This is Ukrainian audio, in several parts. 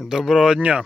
Доброго дня,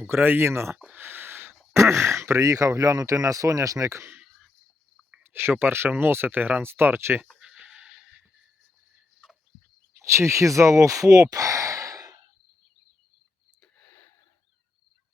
Україно. Приїхав глянути на соняшник, що перше вносити Грандстар чи, чи хізалофоб.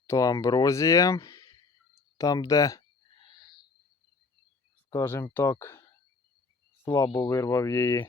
То амброзія, там де, скажімо так, слабо вирвав її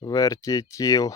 вертітіл.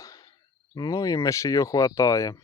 Ну і мишію хватає.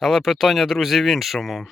Але питання, друзі, в іншому.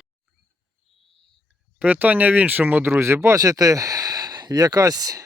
Питання в іншому, друзі. Бачите, якась.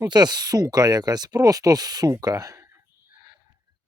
Ну, це сука якась, просто сука.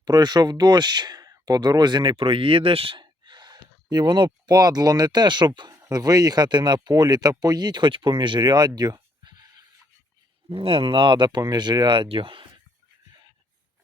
Пройшов дощ, по дорозі не проїдеш. І воно падло не те, щоб виїхати на полі, та поїдь хоч по міжряддю. Не надо по міжряддю.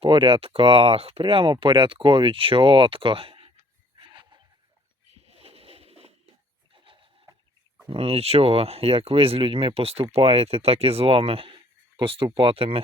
По рядках. Прямо порядкові чітко. Ну нічого, як ви з людьми поступаєте, так і з вами поступатиме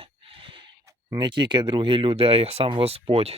не тільки другі люди, а й сам Господь.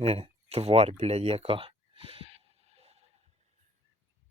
Е, тварь, блядь, яка.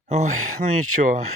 Ой, ну нічого.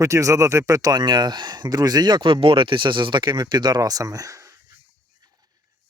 Хотів задати питання, друзі, як ви боретеся з такими підарасами?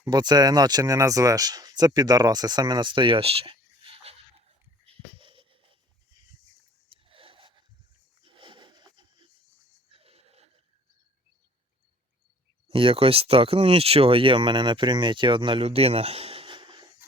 Бо це наче не назвеш. Це підараси, самі настоящі. Якось так. Ну нічого, є в мене на приміті одна людина.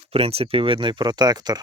В принципі, видно і протектор.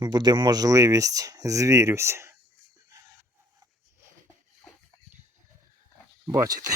Буде можливість, звірюсь. Бачите.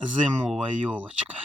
Зимова йолочка.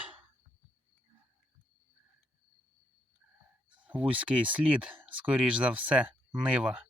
Вузький слід, скоріш за все, нива.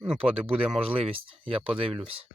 Ну, поди буде можливість, я подивлюсь.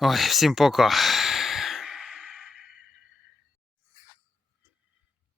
Ой, всім пока.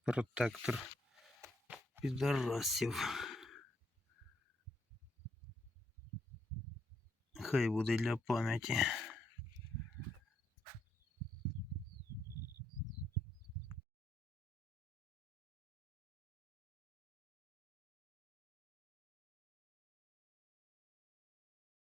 Протектор підарасів. Хай буде для пам'яті.